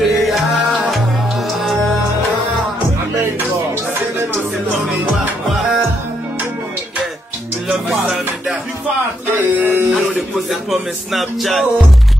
I made love you, You. I know they post on my Snapchat. Oh.